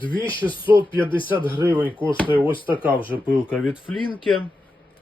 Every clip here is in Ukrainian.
2650 гривень коштує ось така вже пилка від Флінки.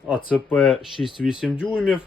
АЦП 6-8 дюймів.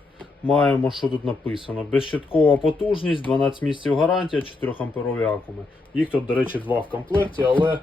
Маємо, що тут написано. Безщиткова потужність, 12 місяців гарантія, 4 амперові акуми. Їх тут, до речі, два в комплекті, але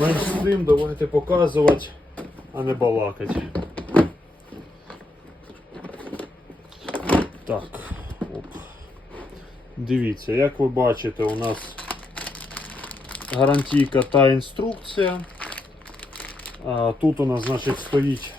менш з тим давайте показувати, а не балакати. Так. Оп. Дивіться, як ви бачите, у нас гарантійка та інструкція. Тут у нас, значить, стоїть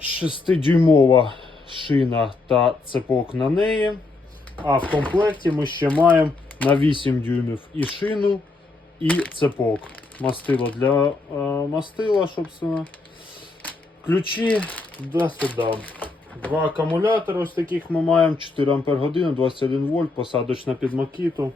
6-дюймова шина та цепок на неї. А в комплекті ми ще маємо на 8 дюймів і шину, і цепок. Мастило для е, мастила, собственно. Ключі туди-сюди. Два акумулятори ось таких ми маємо, 4 Ампер години, 21 вольт, посадочна під макіту.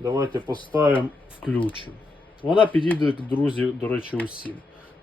Давайте поставимо включимо. Вона підійде, друзі, до речі, усім.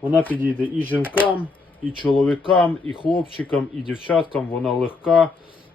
Вона підійде і жінкам, і чоловікам, і хлопчикам, і дівчаткам. Вона легка,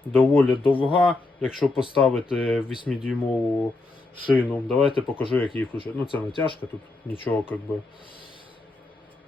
доволі довга. Якщо поставити 8-дюймову шину, давайте покажу, як її включити. Ну, це не тяжко, тут нічого як би.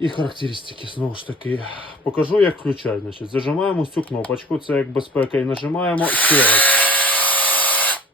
І характеристики, знову ж таки. Покажу, як включати. Значить, зажимаємо цю кнопочку, це як безпека, і нажимаємо ще раз.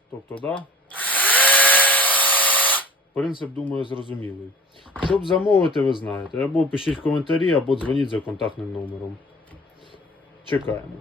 Тобто, да? Принцип, думаю, зрозумілий. Щоб замовити, ви знаєте, або пишіть в коментарі, або дзвоніть за контактним номером. Чекаємо.